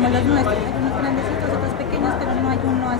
como los nuestros, hay unos grandecitos, otros pequeños, pero no hay uno así